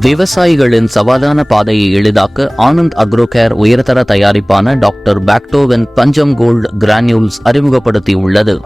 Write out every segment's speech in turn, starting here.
விவசாயிகளின் சவாலான பாதையை எளிதாக்க ஆனந்த் அக்ரோகேர் உயர்தர தயாரிப்பான டாக்டர் பாக்டோவின் பஞ்சம் கோல்டு கிரானியூல்ஸ் அறிமுகப்படுத்தியுள்ளது.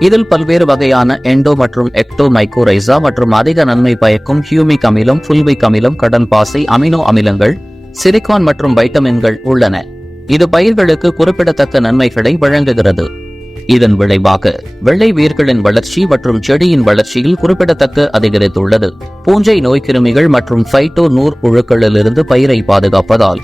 இதில் பல்வேறு வகையான எண்டோ மற்றும் எக்டோ மைக்கோரைசா மற்றும் அதிக நன்மை பயக்கும் ஹியூமிக் அமிலம் ஃபுல்விக் அமிலம் கடன் பாசை அமினோ அமிலங்கள் சிலிகான் மற்றும் வைட்டமின்கள் உள்ளன. இது பயிர்களுக்கு குறிப்பிடத்தக்க நன்மைகளை வழங்குகிறது. இதன் விளைவாக வெள்ளை வேர்களின் வளர்ச்சி மற்றும் செடியின் வளர்ச்சியில் குறிப்பிடத்தக்க அதிகரித்துள்ளது. பூஞ்சை நோய் கிருமிகள் மற்றும் ஃபைட்டோ நூர் புழுக்களிலிருந்து பயிரை பாதுகாப்பதால்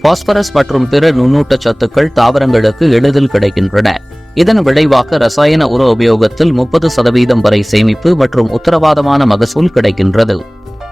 பாஸ்பரஸ் மற்றும் பிற நுண்ணூட்ட சத்துக்கள் தாவரங்களுக்கு எளிதில் கிடைக்கின்றன. இதன் விளைவாக ரசாயன உர உபயோகத்தில் முப்பது சதவீதம் வரை சேமிப்பு மற்றும் உத்தரவாதமான மகசூல் கிடைக்கின்றது.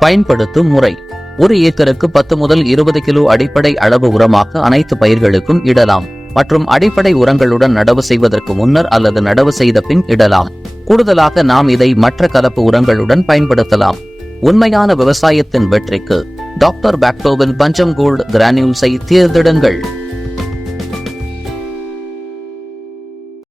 பயன்படுத்தும் முறை. ஒரு ஏக்கருக்கு பத்து முதல் இருபது கிலோ அடிப்படை அளவு உரமாக அனைத்து பயிர்களுக்கும் இடலாம். மற்றும் அடிப்படை உரங்களுடன் நடவு செய்வதற்கு முன்னர் அல்லது நடவு செய்த பின் இடலாம். கூடுதலாக நாம் இதை மற்ற கலப்பு உரங்களுடன் பயன்படுத்தலாம். உண்மையான விவசாயத்தின் வெற்றிக்கு டாக்டர் பாக்டோவின் பஞ்சம் கோல்டு கிரானியூல்ஸை தேர்ந்தெடுங்கள்.